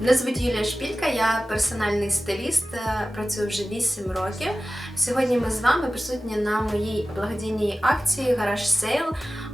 Мене звуть Юлія Шпілька, я персональний стиліст, е, працюю вже 8 років. Сьогодні ми з вами присутні на моїй благодійній акції Гараж Сейл,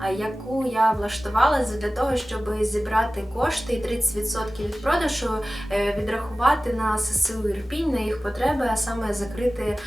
е, яку я влаштувала для того, щоб зібрати кошти і 30% від продажу е, відрахувати на ССУ Ірпінь на їх потреби, а саме закрити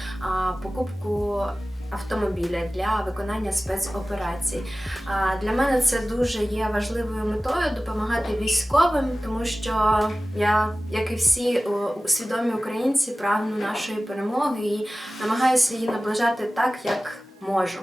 покупку. Автомобіля для виконання спецоперацій. А, Для мене це дуже є важливою метою допомагати військовим, тому що я, як і всі свідомі українці, прагну нашої перемоги і намагаюся її наближати так, як можу.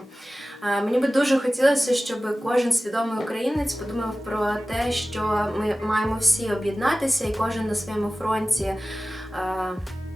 Мені би дуже хотілося, щоб кожен свідомий українець подумав про те, що ми маємо всі об'єднатися і кожен на своєму фронті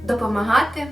допомагати.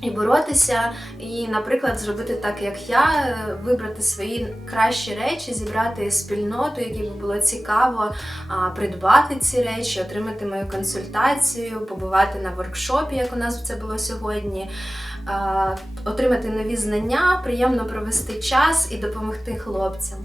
І боротися, і, наприклад, зробити так, як я, е, вибрати свої кращі речі, зібрати спільноту, якій би було цікаво придбати ці речі, отримати мою консультацію, побувати на воркшопі, як у нас це було сьогодні, отримати нові знання, приємно провести час і допомогти хлопцям.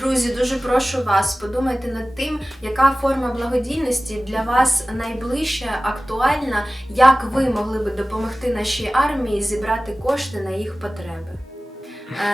Друзі, дуже прошу вас, подумайте над тим, яка форма благодійності для вас найближча, актуальна, як ви могли би допомогти нашій армії зібрати кошти на їх потреби.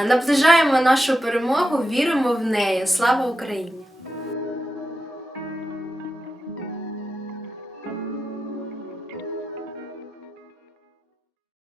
Е, Наближаємо нашу перемогу, віримо в неї. Слава Україні!